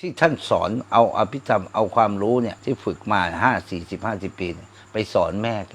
ที่ท่านสอนเอาอภิธรรมเอาความรู้เนี่ยที่ฝึกมาห้าสี่สิบห้าสิบปีไปสอนแม่แก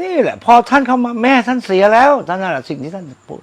นี่แหละ พอท่านเข้ามาแม่ท่านเสียแล้วท่านนั่นแหละสิ่งที่ท่านพูด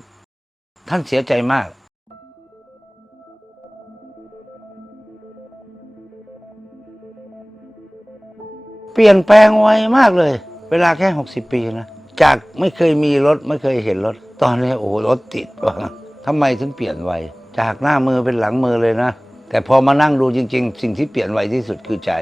ท่านเสียใจมาก เปลี่ยนแปลงไวมากเลย เวลาแค่หกสิบปีนะจากไม่เคยมีรถไม่เคยเห็นรถ ตอนนี้โอ้รถติดว่ะทำไมถึงเปลี่ยนไว จากหน้ามือเป็นหลังมือเลยนะ แต่พอมานั่งดูจริง ๆ สิ่งที่เปลี่ยนไวที่สุดคือใจ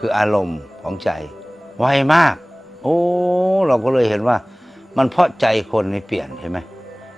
คืออารมณ์ของใจ ไวมาก โอ้ เราก็เลยเห็นว่า มันเพราะใจคนนี่เปลี่ยนเห็นไหม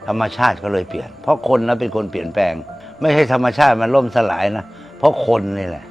ธรรมชาติก็เลยเปลี่ยน เพราะคนนะเป็นคนเปลี่ยนแปลง ไม่ใช่ธรรมชาติมันล่มสลายนะ เพราะคนนี่แหละ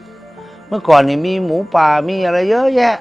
เมื่อก่อนนี่มีหมูป่ามีอะไรเยอะแยะ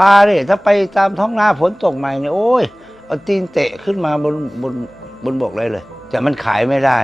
ปลาเนี่ยถ้าไปตามท้องนาฝนตกใหม่เนี่ยโอ้ยเอาตีนเตะขึ้นมาบนบนบนบกเลยเลยแต่มันขายไม่ได้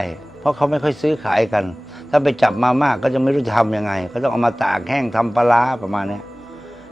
ราะเขาไม่ค่อยซื้อขายกัน ถ้าไปจับมามากก็จะไม่รู้จะทำยังไง ก็ต้องเอามาตากแห้งทำปลาประมาณนี้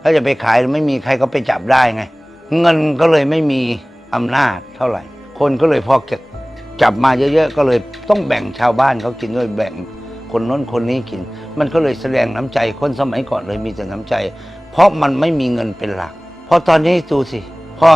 ถ้าจะไปขายไม่มีใครก็ไปจับได้ไง เงินก็เลยไม่มีอำนาจเท่าไหร่ คนก็เลยพอเก็บจับมาเยอะๆก็เลยต้องแบ่งชาวบ้านเขากินด้วยแบ่งคนน้นคนนี้กิน มันก็เลยแสดงน้ำใจคนสมัยก่อนเลยมีแต่น้ำใจ เพราะมันไม่มีเงินเป็นหลัก เพราะตอนนี้ดูสิพอ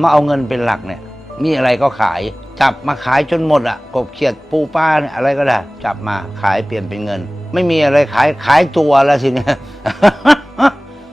มาเอาเงินเป็นหลักเนี่ย มีอะไรก็ขาย จับมาขายจนหมดอะกบเขียดปูป้าเนี่ยอะไรก็ได้ จับมาขายเปลี่ยนเป็นเงิน ไม่มีอะไรขายขายตัวแล้วสิเนี่ย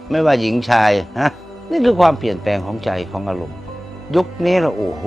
ไม่ว่าหญิงชายนะนี่คือความเปลี่ยนแปลงของใจของอารมณ์ ยุคนี้เราโอ้โห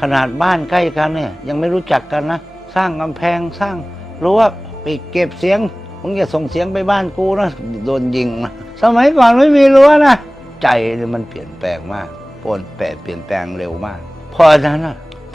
ขนาดบ้านใกล้กันเนี่ย ยังไม่รู้จักกันนะ สร้างกำแพงสร้างรั้วไปเก็บเสียงมึงอย่าส่งเสียงไปบ้านกูนะโดนยิงนะสมัยก่อนไม่มีรั้วนะ ใจมันเปลี่ยนแปลงมาก ปนแปรเปลี่ยนแปลงเร็วมาก เพราะฉะนั้น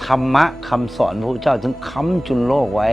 ธรรมะคำสอนพระพุทธเจ้าถึงค้ำจุนโลกไว้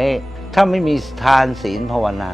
ถ้าไม่มีทานศีลภาวนา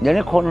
เดี๋ยวนี้คน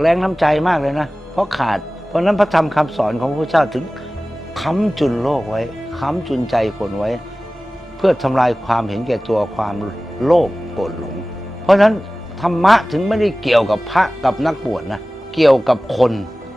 แรงน้ำใจมากเลยนะ เพราะขาด เพราะนั้นพระธรรมคำสอนของพระพุทธเจ้าถึงค้ำจุนโลกไว้ค้ำจุนใจคนไว้ เพื่อทำลายความเห็นแก่ตัวความโลภโกรธหลง เพราะฉะนั้นธรรมะถึงไม่ได้เกี่ยวกับพระกับนักบวชนะเกี่ยวกับคน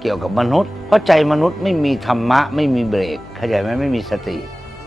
กี่ยวกับมนุษย์ เพราะใจมนุษย์ไม่มีธรรมะไม่มีเบรกเข้าใจไหมไม่มีสติ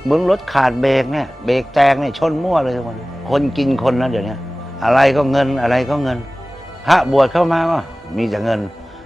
เหมือนรถขาดเบรกเนี่ยเบรกแตกเนี่ยชนมั่วเลยทุกคนคนกินคนนะเดี๋ยวนี้อะไรก็เงินอะไรก็เงิน พระบวชเข้ามาก็มีแต่เงิน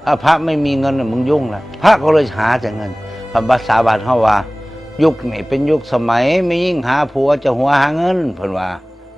ถ้าพระไม่มีเงินน่ะมึงยุ่งละพระก็เลยหาแต่เงินพระภาษาบาลเขาว่า ยุคนี้เป็นยุคสมัยไม่ยิ่งหาผัวจะหัวหาเงินเพิ่นว่า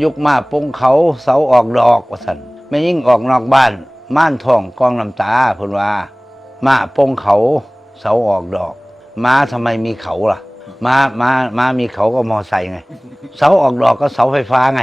ยุคมาปงเขาเสาออกดอกว่าสันไม่ยิ่งออกนอกบ้านม่านทองกองน้ำตาเพิ่นว่า มาปงเขาเสาออกดอก ม้าทำไมมีเขาล่ะ ม้าม้าม้ามีเขาก็มอไซค์ไง เสาออกดอกก็เสาไฟฟ้าไง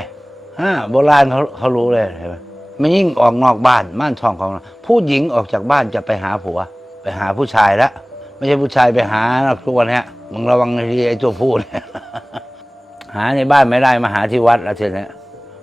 ฮะโบราณเขาเขารู้เลยเห็นไหมไม่ยิ่งออกนอกบ้านม่านทองของเราผู้หญิงออกจากบ้านจะไปหาผัว ไปหาผู้ชายล้วไม่ใช่ผู้ชายไปหานะทุกวันนี้มึงระวังให้ดีไอ้ตัวพูดหาในบ้านไม่ได้มาหาที่วัดแล้วทีนี้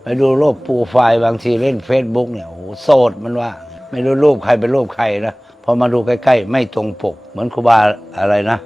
ไปดูรูปปรไฟล์บางทีเล่นเฟซบุ๊กเนี่ยโอ้โหโสดมันว่า ไม่รู้รูปใครเป็นรูปใครนะ อมาดูใกล้ๆ ไม่ตรงปก เหมือนครูบาอะไรนะ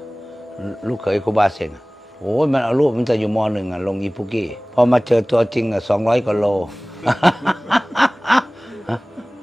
ลูกเขยครูบาเซงโอ้ยมันเอารูปมันจะอยู่มหนึ่งอะลงอีพุกี้ พอมาเจอตัวจริงอะสองร้อยกว่าโล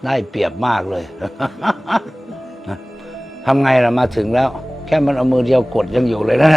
ได้เปรียบมากเลยทำไงล่ะมาถึงแล้ว แค่มันเอามือเดียวกดยังอยู่เลยนะ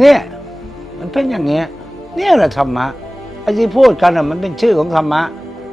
เนี่ยมันเป็นอย่างเงี้ยเนี่ยแหละธรรมะไอ้ที่พูดกันอะมันเป็นชื่อของธรรมะ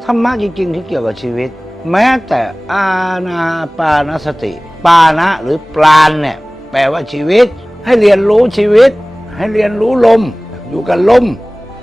ธรรมะจริงๆที่เกี่ยวกับชีวิต แม้แต่อาณาปานสติ ปานะหรือปราณเนี่ยแปลว่าชีวิต ให้เรียนรู้ชีวิต ให้เรียนรู้ลม อยู่กับลม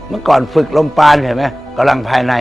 เมื่อก่อนฝึกลมปราณเห็นไหมกำลังภายใน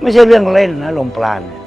ไม่ใช่เรื่องเล่นนะลมปราณเนี่ย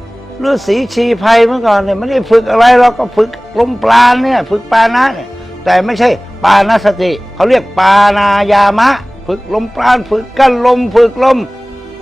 ฤาษีชีภัยเมื่อก่อนเนี่ยไม่ได้ฝึกอะไรเราก็ฝึกลมปราณเนี่ยฝึกปานะเนี่ยแต่ไม่ใช่ปานสติ เขาเรียกปานายามะ ฝึกลมปราณฝึกกั้นลม ฝึกลม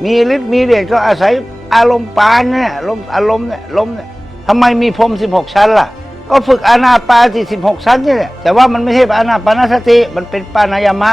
มีฤทธิ์มีเดชก็อาศัย อารมณ์ปานเนี่ยลมอารมณ์เนี่ยลมเนี่ยทำไมมีพรม16ชั้นล่ะ ก็ฝึกอานาปาสิ16ชั้นนี่แหละแต่ว่ามันไม่ใช่อานาปานสติมันเป็นปานายามะ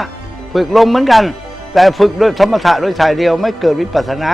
ฝึกลมเหมือนกัน แต่ฝึกด้วยธรรมถะโดยถ่ายเดียวไม่เกิดวิปัสนา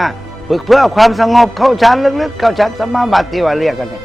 ฝึกเพื่อเอาความสงบเข้าชั้นลึกๆเข้าชั้นสมาบัติที่ว่าเรียกกันเนี่ย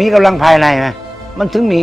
มีกำลังภายในไหมมันถึงมี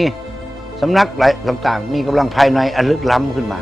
สำนักหลายต่างๆ มีกำลังภายในอันลึกล้ำขึ้นมา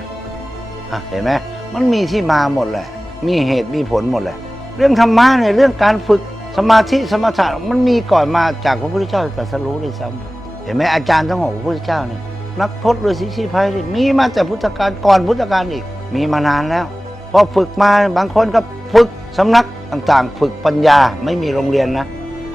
เห็นไหมมันมีที่มาหมดแหละ มีเหตุมีผลหมดแหละ เรื่องธรรมะเนี่ยเรื่องการฝึกสมาธิสมถะมันมีก่อนมาจากพระพุทธเจ้าตรัสรู้ด้วยซ้ำเห็นไหมอาจารย์ทั้งหกพระพุทธเจ้าเนี่ยนักพจน์ฤาษีชีพายมีมาแต่พุทธกาลก่อนพุทธกาลอีก มีมานานแล้วพอฝึกมาบางคนก็ฝึกสำนักต่างๆ ฝึกปัญญาไม่มีโรงเรียนนะ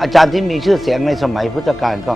อาจารย์ที่มีชื่อเสียงในสมัยพุทธกาลก็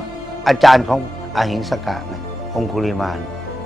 อาจารย์ของอาหิงสกะนะองคุลิมาน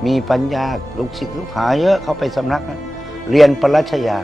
มีปัญญาลูกศิษย์ลูกหาเยอะเขาไปสำนักนะเรียนปรัชญา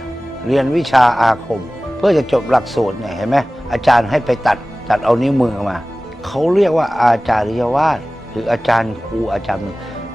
เรียนวิชาอาคม เพื่อจะจบหลักสูตรเนี่ยเห็นไหมอาจารย์ให้ไปตัดตัดเอานิ้วมือมาเขาเรียกว่าอาจาริยวาสหรืออาจารย์ครูอาจารย์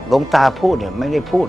หลวงตาพูดเนี่ยไม่ได้พูด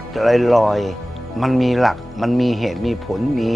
ลอยๆมันมีหลักมันมีเหตุมีผลมี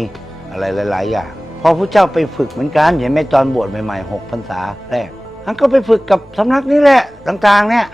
อะไรหลาย ๆ อย่างพอพระเจ้าไปฝึกเหมือนกันเห็นไหมตอนบวชใหม่ๆหกพรรษาแรกท่านก็ไปฝึกกับสำนักนี้แหละต่างๆ เนี่ย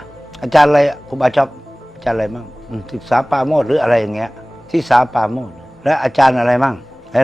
อาจารย์อะไรครูบาจอบอาจารย์อะไรมั่งศึกษาปาโมดหรืออะไรอย่างเงี้ยที่สาปาโมดและอาจารย์อะไรมั่ง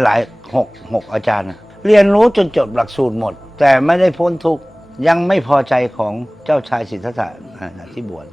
หลายๆ หกหกอาจารย์ เรียนรู้จนจบหลักสูตรหมด แต่ไม่ได้พ้นทุกยังไม่พอใจของเจ้าชายสิทธัตถะอ่าที่บวช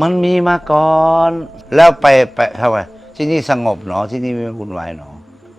มันมีมาก่อน แล้วไปไปทำไมที่นี่สงบหนอที่นี่ไม่วุ่นวายหนอ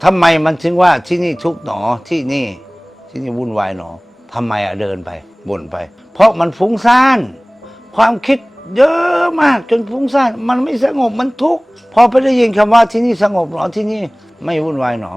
ทำไมมันถึงว่าที่นี่ทุกหนอที่นี่ ที่นี่วุ่นวายหนอทำไมอะเดินไปบ่นไป เพราะมันฟุ้งซ่าน ความคิดเยอะมากจนฟุ้งซ่านมันไม่สงบมันทุกข์พอไปได้ยินคำว่าที่นี่สงบหนอที่นี่ไม่วุ่นวายหนอ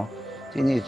ที่นี่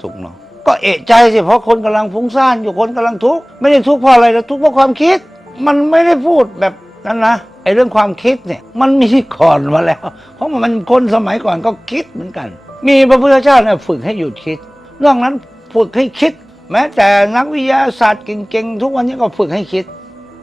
สุขหนอก็เอะใจสิเพราะคนกำลังฟุ้งซ่านอยู่คนกำลังทุกข์ไม่ได้ทุกข์เพราะอะไรนะทุกข์เพราะความคิด มันไม่ได้พูดแบบนั้นนะไอ้เรื่องความคิดเนี่ยมันมีก่อนมาแล้ว เพราะมันคนสมัยก่อนก็คิดเหมือนกัน มีพระพุทธเจ้าเนี่ยฝึกให้หยุดคิดนอกนั้นฝึกให้คิด แม้แต่นักวิทยาศาสตร์เก่งๆทุกวันนี้ก็ฝึกให้คิด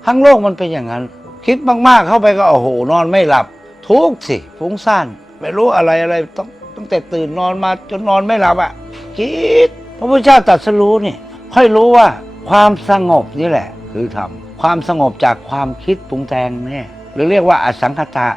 ทั้งโลกมันเป็นอย่างนั้น คิดมากๆเข้าไปก็โอ้โหนอนไม่หลับ ทุกข์สิฟุ้งซ่านไม่รู้อะไรอะไรต้อง ตั้งแต่ตื่นนอนมาจนนอนไม่หลับอะคิดพระพุทธเจ้าตรัสรู้นี่ค่อยรู้ว่าความสงบนี่แหละ คือธรรมความสงบจากความคิดปรุงแต่งเนี่ยหรือเรียกว่าอสังขตะ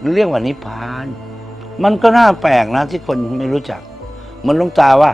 หรือเรียกว่านิพพาน มันก็น่าแปลกนะที่คนไม่รู้จัก มันลงตาว่า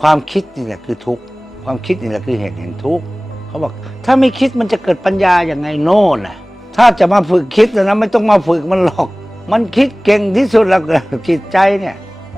ความคิดนี่แหละคือทุกข์ความคิดนี่แหละคือเหตุแห่งทุกข์เขาบอกถ้าไม่คิดมันจะเกิดปัญญาอย่างไงโน่นน่ะถ้าจะมาฝึกคิดนะไม่ต้องมาฝึกมันหรอก มันคิดเก่งที่สุดแล้วจิตใจเนี่ย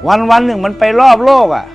วันวันหนึ่งมันไปรอบโลกอะ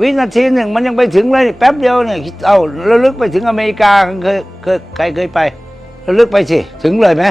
วินาทีหนึ่งมันยังไปถึงเลยแป๊บเดียวเนี่ยเอาระลึกไปถึงอเมริกาเคยเคยใครเคยไประลึกไปสิถึงเลยไหม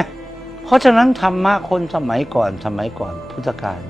เพราะฉะนั้นธรรมะคนสมัยก่อนสมัยก่อนพุทธกาล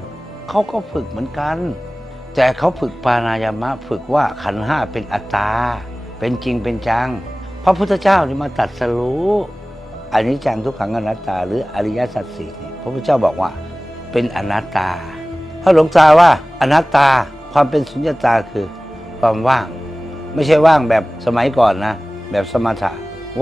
เขาก็ฝึกเหมือนกัน แต่เขาฝึกปานายามะฝึกว่าขันห้าเป็นอัตตา เป็นจริงเป็นจัง พระพุทธเจ้านี่มาตัดสรู้อันนี้จังทุกขังอนัตตา หรืออริยสัจสี่ พระพุทธเจ้าบอกว่า เป็นอนัตตาถ้าหลวงตาว่าอนัตตาความเป็นสุญญตาคือความว่าง ไม่ใช่ว่างแบบสมัยก่อนนะ แบบสมถะ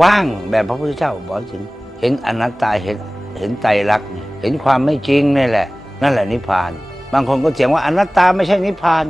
ว่างแบบพระพุทธเจ้าบอกถึง เห็นอนัตตาเห็นเห็นไตรลักษณ์เห็นความไม่จริงนี่แหละ นั่นแหละนิพพาน บางคนก็เถียงว่าอนัตตาไม่ใช่นิพพาน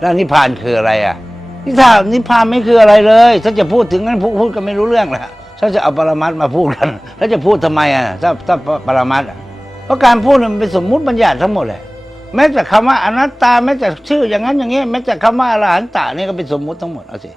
แล้วนิพพานคืออะไรอะนิทานนิพพานไม่คืออะไรเลยถ้าจะพูดถึงนั้นพูดกันไม่รู้เรื่องแหละถ้าจะเอาปรมัตมาพูดกัน แล้วจะพูดทำไมอะถ้าถ้าปรมัตอะ เพราะการพูดเนี่ยมันเป็นสมมุติบัญญัติทั้งหมดแหละแม้แต่คำว่าอนัตตาแม้แต่ชื่ออย่างนั้นอย่างนี้แม้แต่คำว่าอรหันตะนี่ก็เป็นสมมุติทั้งหมดเอาสิ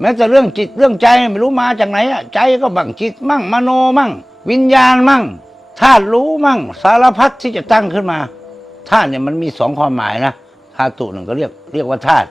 แม้แต่เรื่องจิตเรื่องใจไม่รู้มาจากไหนอะใจก็บังจิตมั่งมโนมั่ง วิญญาณมั่งธาตุรู้มั่ง สารพัดที่จะตั้งขึ้นมาธาตุเนี่ยมันมีสองความหมายนะธาตุหนึ่งก็เรียกเรียกว่าธาตุ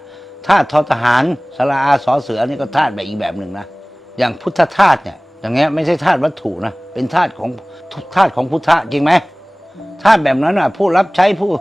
ธาตุทอทหารสาระอาสอเสือนี่ก็ธาตุแบบอีกแบบหนึ่งนะอย่างพุทธธาตุเนี่ยอย่างเงี้ยไม่ใช่ธาตุวัตถุนะเป็นธาตุของธาตุของพุทธะจริงไหม ธาตุแบบนั้นอะ ผู้รับใช้ผู้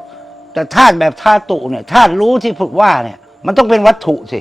แต่ธาตุแบบธาตุเนี่ยธาตุรู้ที่ฝึกว่าเนี่ย มันต้องเป็นวัตถุสิ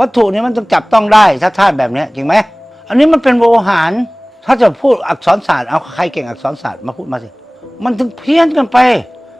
วัตถุนี่ยมันต้องจับต้องได้ถ้าธาตุแบบนี้จริงไหมอันนี้มันเป็นโวหาร ถ้าจะพูดอักษรศาสตร์เอาใครเก่งอักษรศาสตร์มาพูดมาสิมันถึงเพี้ยนกันไป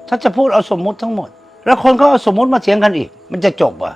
ถ้าจะพูดเอาสมมุติทั้งหมด แล้วคนก็เอาสมมุติมาเถียงกันอีก มันจะจบอะ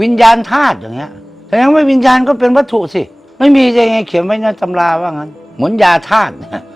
วิญญาณธาตุอย่างเงี้ยแสดงว่าวิญญาณก็เป็นวัตถุสิ ไม่มีจะยังไงเขียนไว้ในตำราว่างั้นเหมือนยาธาตุ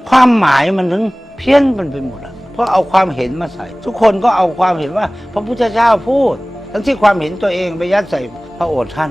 ความหมายมันถึงเพี้ยนมันไปหมดอะ เพราะเอาความเห็นมาใส่ ทุกคนก็เอาความเห็นว่า พระพุทธเจ้าพูด ทั้งที่ความเห็นตัวเองไปยัดใส่พระโอษฐ์ท่าน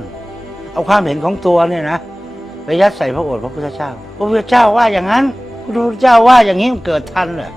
เอาความเห็นของตัวเนี่ยนะไปยัดใส่พระโอษฐ์พระพุทธเจ้า พระพุทธเจ้าว่าอย่างนั้นพระพุทธเจ้าว่าอย่างนี้มันเกิดทันเหรอ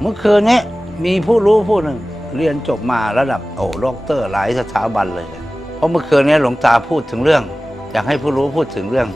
เมื่อคืนนี้มีผู้รู้ผู้หนึ่งเรียนจบมาระดับโอ้ด็อกเตอร์หลายสถาบันเลยเนี่ยเพราะเมื่อคืนนี้หลวงตาพูดถึงเรื่อง อยากให้ผู้รู้พูดถึงเรื่อง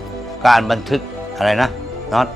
การบันทึกอะไรนะน็อต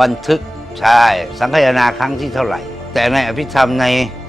บันทึก ใช่ สังคายนาครั้งที่เท่าไหร่ แต่ในอภิธรรมใน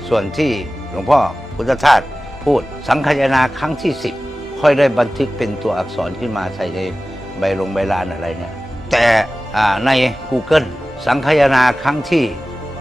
ส่วนที่หลวงพ่อพุทธทาสพูดสังคายนาครั้งที่ 10 ค่อยได้บันทึกเป็นตัวอักษรขึ้นมาใส่ในใบลงใบลานอะไรเนี่ยแต่ใน Google สังคายนาครั้งที่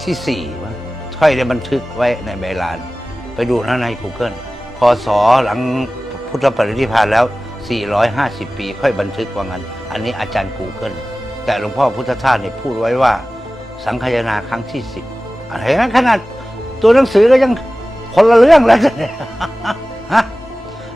ที่4มั้งค่อยได้บันทึกไว้ในใบลาน ไปดูนะใน Google พศหลังพุทธปรินิพานแล้ว 450 ปี ค่อยบันทึกว่างั้น อันนี้อาจารย์ Google แต่หลวงพ่อพุทธทาสเนี่ยพูดไว้ว่า สังคายนาครั้งที่10อะไรนะขนาดตัวหนังสือก็ยังคนละเรื่องแล้วฮะ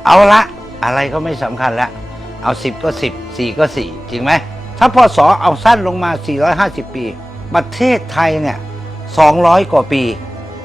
เอาละอะไรก็ไม่สำคัญละเอา10ก็10 4ก็4จริงไหม ถ้าพศเอาสั้นลงมา 450 ปี ประเทศไทยเนี่ย 200 กว่าปี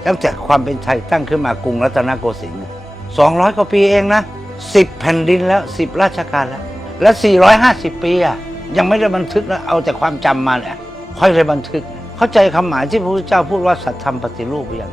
ตั้งแต่ความเป็นไทยตั้งขึ้นมากรุงรัตนโกสินทร์200 กว่าปีเองนะ10 แผ่นดินแล้ว 10 ราชการแล้ว และ 450 ปีอะยังไม่ได้บันทึกนะเอาแต่ความจำมาเนี่ยค่อยได้บันทึก เข้าใจคำหมายที่พระพุทธเจ้าพูดว่าสัตธรรมปฏิรูปยัง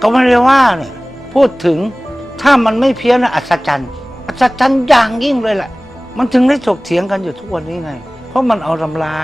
ก็ไม่ได้ว่าเนี่ยพูดถึงถ้ามันไม่เพี้ยนอัศจรรย์อัศจรรย์อย่างยิ่งเลยแหละ มันถึงได้ถกเถียงกันอยู่ทุกวันนี้ไง เพราะมันเอาตำรา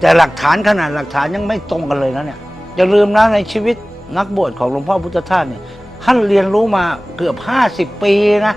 แต่หลักฐานขนาดหลักฐานยังไม่ตรงกันเลยนะเนี่ยอย่าลืมนะในชีวิตนักบวชของหลวงพ่อพุทธทาสเนี่ยท่านเรียนรู้มาเกือบ 50 ปีนะ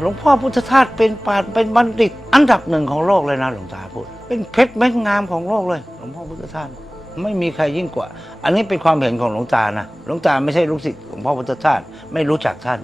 หลวงพ่อพุทธทาสเป็นปาชญ์เป็นบัณฑิต อันดับหนึ่งของโลกเลยนะหลวงตาพูด เป็นเพชรเม็ดงามของโลกเลย หลวงพ่อพุทธทาสไม่มีใครยิ่งกว่า อันนี้เป็นความเห็นของหลวงตานะหลวงตาไม่ใช่ลูกศิษย์หลวงพ่อพุทธทาสไม่รู้จักท่าน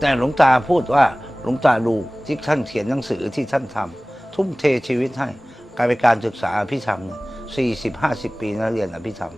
แต่หลวงตาพูดว่าหลวงตาดูที่ท่านเขียนหนังสือที่ท่านทำทุ่มเทชีวิตให้การเป็นการศึกษาอภิธรรมสี่สิบห้าสิบปีนะเรียนอภิธรรม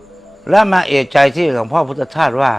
และมาเอกใจที่หลวงพ่อพุทธทาสว่า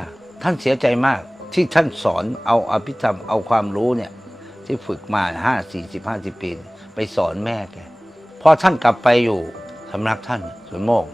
ท่านเสียใจมากที่ท่านสอนเอาอภิธรรมเอาความรู้เนี่ย ที่ฝึกมาห้าสี่สิบห้าสิบปี ไปสอนแม่แกพอท่านกลับไปอยู่สำนักท่านสวนโมก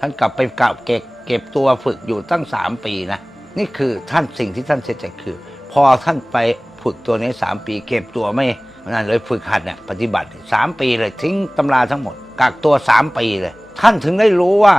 ท่านกลับไปกลับเก็บเก็บตัวฝึกอยู่ตั้งสามปีนะ นี่คือท่านสิ่งที่ท่านเสียใจคือ พอท่านไปฝึกตัวนี้สามปี เก็บตัวไม่นั่นเลยฝึกหัดเนี่ยปฏิบัติสามปีเลยทิ้งตำราทั้งหมดกักตัวสามปีเลย ท่านถึงได้รู้ว่า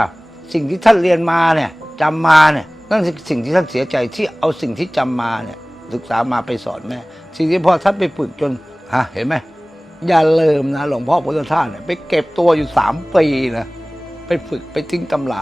สิ่งที่ท่านเรียนมาเนี่ยจำมาเนี่ยนั่นคือสิ่งที่ท่านเสียใจที่เอาสิ่งที่จำมาเนี่ย ศึกษามาไปสอนแม่สิ่งที่พอท่านไปฝึกจนฮะเห็นไหมอย่าลืมนะหลวงพ่อพุทธทาสเนี่ยไปเก็บตัวอยู่สามปีนะไปฝึกไปทิ้งตำรา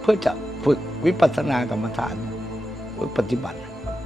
เพื่อจะฝึกวิปัสสนากรรมฐานฝึกปฏิบัติ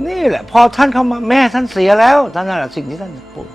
นี่แหละ พอท่านเข้ามาแม่ท่านเสียแล้วท่านนั่นแหละสิ่งที่ท่านพูด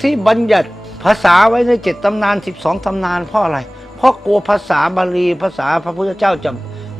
ที่บัญญัติภาษาไว้ในเจ็ดตำนานสิบสองตำนานเพราะอะไรเพราะกลัวภาษาบาลีภาษาพระพุทธเจ้าจะ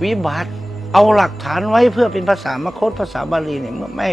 วิบัติ เอาหลักฐานไว้เพื่อเป็นภาษามคตภาษาบาลีเนี่ยไม่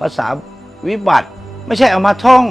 ภาษาวิบัติ ไม่ใช่เอามาท่อง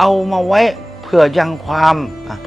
เอามาไว้เพื่อยังความ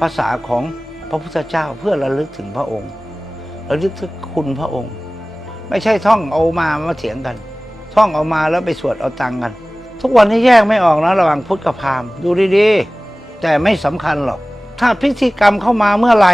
ภาษาของพระพุทธเจ้าเพื่อระลึกถึงพระองค์ระลึกถึงคุณพระองค์ ไม่ใช่ท่องเอามามาเถียงกัน ท่องเอามาแล้วไปสวดเอาตังกัน ทุกวันนี้แยกไม่ออกนะระหว่างพุทธกับพราหมณ์ดูดีๆแต่ไม่สำคัญหรอก ถ้าพิธีกรรมเข้ามาเมื่อไหร่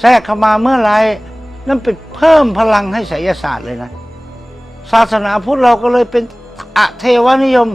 แทรกเข้ามาเมื่อไหร่ นั่นเป็นเพิ่มพลังให้ไสยศาสตร์เลยนะ ศาสนาพุทธเราก็เลยเป็นอะเทวนิยม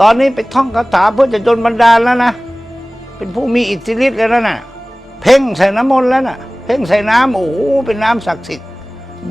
ตอนนี้ไปท่องคาถาเพื่อจะจนบันดาลแล้วนะ เป็นผู้มีอิทธิฤทธิ์แล้วนะเพ่งใส่น้ำมนต์แล้วนะเพ่งใส่น้ำโอ้โหเป็นน้ำศักดิ์สิทธิ์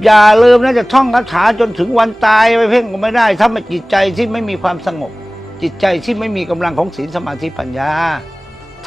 อย่าลืมนะจะท่องคาถาจนถึงวันตายไปเพ่งก็ไม่ได้ ถ้าม่จิตใจที่ไม่มีความสงบ จิตใจที่ไม่มีกำลังของศีลสมาธิปัญญา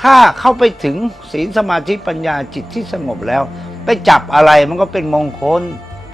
ถ้าเข้าไปถึงศีลสมาธิปัญญาจิตที่สงบแล้ว ไปจับอะไรมันก็เป็นมงคล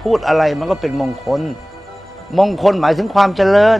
พูดอะไรมันก็เป็นมงคล มงคลหมายถึงความเจริญ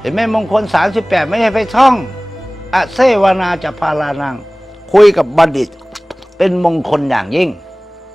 เห็นไหมมงคล 38 ไม่ใช่ไปท่องอะเซวนาจะพาลานัง คุยกับบัณฑิต เป็นมงคลอย่างยิ่ง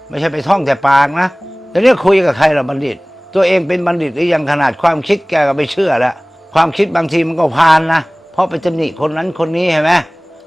ไม่ใช่ไปท่องแต่ปากนะเดี๋ยวนี้คุยกับใครล่ะบัณฑิต ตัวเองเป็นบัณฑิตหรือยังขนาดความคิดแกก็ไม่เชื่อแล้วความคิดบางทีมันก็พานนะเพราะไปตำหนิคนนั้นคนนี้เห็นไหม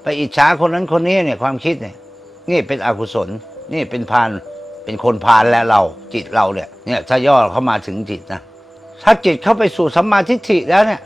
ไปอิจฉาคนนั้นคนนี้เนี่ยความคิดเนี่ยนี่เป็นอกุศล นี่เป็นพานเป็นคนพานแล้วเราจิตเราเนี่ยเนี่ยถ้าย่อเข้ามาถึงจิตนะถ้าจิตเข้าไปสู่สัมมาทิฏฐิแล้วเนี่ย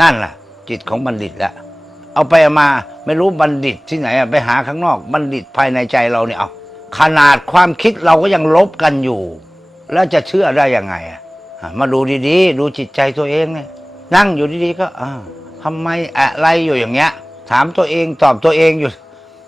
นั่นแหละจิตของบัณฑิตแล้วเอาไปเอามาไม่รู้บัณฑิตที่ไหนไปหาข้างนอก บัณฑิตภายในใจเราเนี่ยเอาขนาดความคิดเราก็ยังลบกันอยู่ แล้วจะเชื่อได้ยังไงอะอะมาดูดีๆ ดูจิตใจตัวเองเนี่ยนั่งอยู่ดีๆก็อ้าวทำไมอะไรอยู่อย่างเงี้ย ถามตัวเองตอบตัวเองอยู่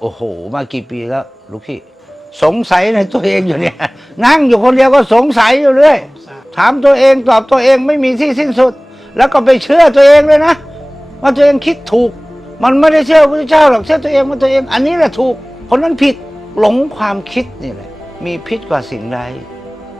โอ้โห มากี่ปีแล้วลูกพี่ สงสัยในตัวเองอยู่เนี่ย นั่งอยู่คนเดียวก็สงสัยอยู่เรื่อยถามตัวเองตอบตัวเองไม่มีที่สิ้นสุด แล้วก็ไปเชื่อตัวเองเลยนะว่าตัวเองคิดถูก มันไม่ได้เชื่อพระเจ้าหรอกเชื่อตัวเองว่าตัวเอง อันนี้แหละถูก คนนั้นผิดหลงความคิดนี่แหละ มีพิษกว่าสิ่งใด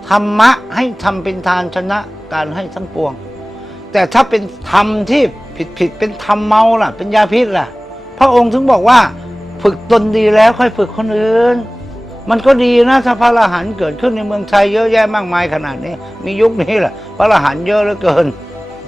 ธรรมะให้ทำเป็นทานชนะการให้ทั้งปวง แต่ถ้าเป็นธรรมที่ผิดผิดเป็นธรรมเมาล่ะ เป็นยาพิษล่ะ พระองค์ถึงบอกว่า ฝึกตนดีแล้วค่อยฝึกคนอื่น มันก็ดีนะถ้าพระอรหันต์เกิดขึ้นในเมืองไทยเยอะแยะมากมายขนาดนี้ มียุคนี้แหละพระอรหันต์เยอะเหลือเกิน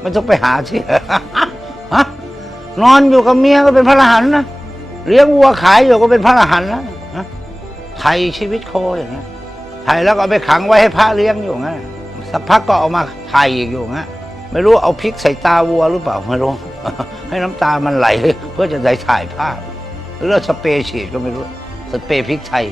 มันต้องไปหาที่ฮะนอนอยู่กับเมียก็เป็นพระอรหันต์นะเลี้ยงวัวขายอยู่ก็เป็นพระอรหันต์แล้วฮะไทยชีวิตโคอย่างเงี้ยไทยแล้วก็เอาไปขังไว้ให้พระเลี้ยงอยู่งั้นสักพักก็เอามาไทยอีกอยู่งั้นไม่รู้เอาพริกใส่ตาวัวหรือเปล่าไม่รู้ให้น้ำตามันไหลเพื่อจะได้ถ่ายภาพหรือเอาสเปรย์ฉีดก็ไม่รู้สเปรย์พริกไทย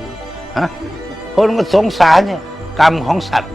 ฮะคนก็สงสารเนี่ยกรรมของสัตว์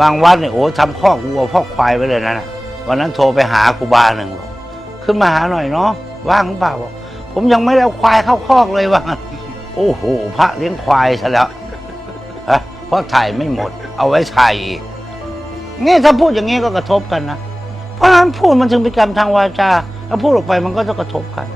บางวัดเนี่ยโอ้ทำคอกวัวคอควายไว้เลยนะนะวันนั้นโทรไปหาครูบาหนึ่งบอกขึ้นมาหาหน่อยเนาะว่างหรือเปล่าบอกผมยังไม่ได้เอาควายเข้าคอกเลยว่างโอ้โหพระเลี้ยงควายซะแล้วฮะเพราะถ่ายไม่หมด เอาไว้ถ่ายอีกนี่ถ้าพูดอย่างนี้ก็กระทบกันนะเพราะฉะนั้นพูดมันถึงเป็นกรรมทางวาจาถ้าพูดออกไปมันก็จะกระทบกัน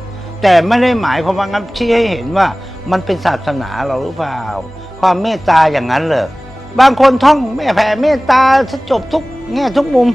แต่ไม่ได้หมายความว่างั้นชี้ให้เห็นว่ามันเป็นศาสนาเราหรือเปล่า ความเมตตาอย่างนั้นเลยบางคนท่องแม่แผ่เมตตาจะจบทุกแง่ทุกมุม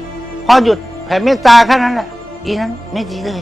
พอหยุดแผ่เมตตาแค่นั้นแหละอีนั้นไม่ดีเลย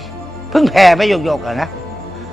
เพิ่งแผ่ไปหยกๆอะนะ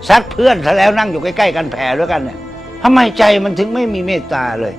ซัดเพื่อนซะแล้วนั่งอยู่ใกล้ๆกันแผ่ด้วยกันเนี่ยทำไมใจมันถึงไม่มีเมตตาเลย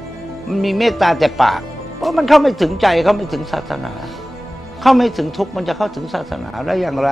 มันมีเมตตาแต่ปาก เพราะมันเข้าไม่ถึงใจเข้าไม่ถึงศาสนา เข้าไม่ถึงทุกมันจะเข้าถึงศาสนาได้อย่างไร